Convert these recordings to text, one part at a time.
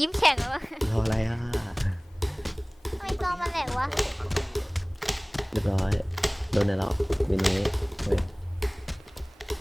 ยิ้มแข็งแล้ววะรออะไรอะทำไมจอมันแหลกวะเรียบร้อยโดนในเราวินนี้เว้ย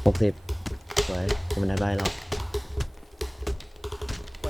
หกสิบสวยผมได้ใบแล้ว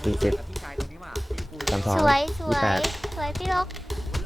สี่สิบ พี่ชายคนนี้มาที่กูสามสองสวยสวยี่แปยดสวยพี่ล็อก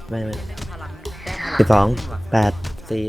ไม่ไม่พลังแต้มพลังสิบสอง แปดสี่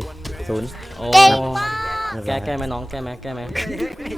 ศูนย์โอ้เก่งมากเรียบร้แก้อยแก้ไหมน้องแก้ไหมแก้ไหม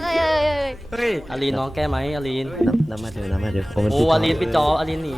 เฮ้ยเฮ้ย เฮ้ยเฮ้ยอารีนน้องแก้ไหมอารีนน้ำน้ำมาเดี๋ยวน้ำมาเดี๋ยวโอ้มันโอ้ปิดอารีนปิดจออารีนหนี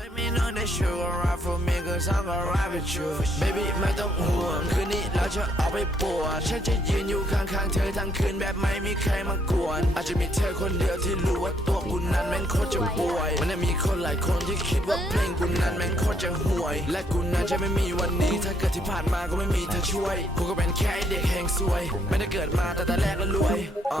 Let me know that you gon' ride for me cause I'm gon' ride with you Baby ไม่ต้องห่วงคืนนี้เรา จะออกไปปวดฉันจะยืนอยู่ข้างๆเธอทั้งคืนแบบไม่มีใครมากวน อาจจะมีเธอคนเดียวที่รู้ว่าตัวกูนั้นแม่งโคตรจะป่วย มันจะมีคนหลายคนที่คิดว่าเพลงกูนั้นแม่งโคตรจะห่วย และกูนั้นจะไม่มีวันนี้ ถ้าเกิดที่ผ่านมาก็ไม่มีเธอช่วย กูก็เป็นแค่เด็กแห่งซวย ไม่ได้เกิดมาแต่แต่แรกก็รวยอะ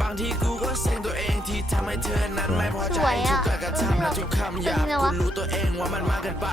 บางทีกูก็เซ็งตัว เองที่ทำให้เธอนั้นไม่พอใจทุกการกระทำและทุกคำหยาบกูรู้ตัวเองว่ามันมากเกินไป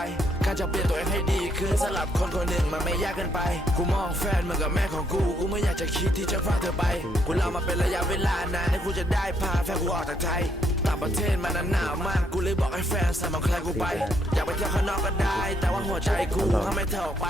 การจะเปลี่ยนตัวเองให้ดีขึ้นสำหรับคนคนหนึ่งมันไม่ยากเกินไป กูมองแฟนเหมือนกับแม่ของกู กูไม่อยากจะคิดที่จะพาเธอไป กูเล่ามาเป็นระยะเวลานานที่กูจะได้พาแฟนกูออกจากไทยต่างประเทศมันหนาวมาก กูเลยบอกให้แฟนสมัครใครกูไป อยากไปเที่ยวข้างนอกก็ได้ แต่ว่าหัวใจกูห้ามไม่เธอออกไป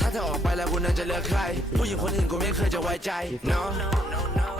ถ้าเธอออกไปแล้วกูนั้นจะเลือกใคร ผู้หญิงคนอื่นกูไม่เคยจะไว้ใจ no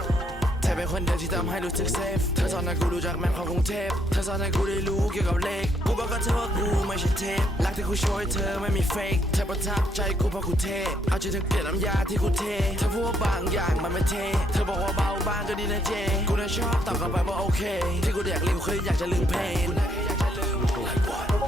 เธ อเป็นคนเดียวที่ทำให้รู้สึกเซฟเธอสอนให้กูรู้จักแมนของกรุงเทพเธอสอนให้กูได้รู้เกี่ยวกับเลขกูบอกกับเธอว่ากูไม่ใช่เทพรักที่กูโชว์ให้เธอไม่มีเฟกเธอประทับใจกูเพราะกูเทเอาใจเธอเกลียดน้ำยาที่กูเทเธอพูดว่าบางอย่างมันไม่เทเธอบอกว่าเบาบางก็ดีนะเจกูน่ะชอบตอบกลับไปว่าโอเค ที่กูอยากลืมคืออยากจะลืมเพลง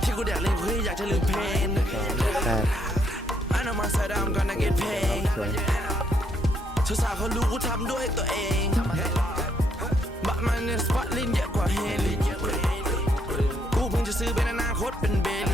ที่กูอยากลืมคืออยากจะลืมเพลงแปด I know my side I'm gonna get paid สวยเธอสาวเขารู้กูทำด้วยตัวเอง บัตมันสปอตลินเยอะกว่าเฮลิกูเพิ่งจะซื้อเป็นอนาคตเป็นเบน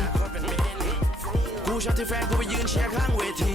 กูชอบที่แฟนกูไปยืนเชียร์ข้างเวที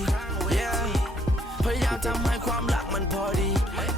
yeah พยายามทำให้ความรักมันพอดี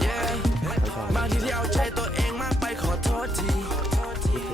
yeah บางทีที่เอาใจตัวเองมากไปขอโทษที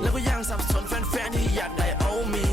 แล้วก็ยังสับสนแฟนๆที่อยากได้โอมี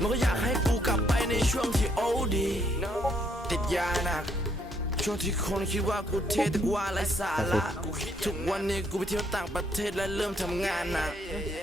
มันก็อยากให้กูกลับไปในช่วงที่โอดี ติดยาหนัก ช่วงที่คนคิดว่ากูเท่แต่กูว่าไรสาระทุกวันนี้กูไปเที่ยวต่างประเทศและเริ่มทำงานหนัก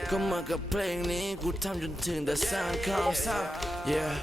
ก็เหมือนกับเพลงนี้กูทำจนถึงแต่สร้างคำซ้ำ yeah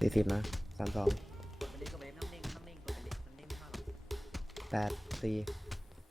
สี่สิบนะสามสองแปดสี่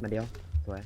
มาเดียว สวย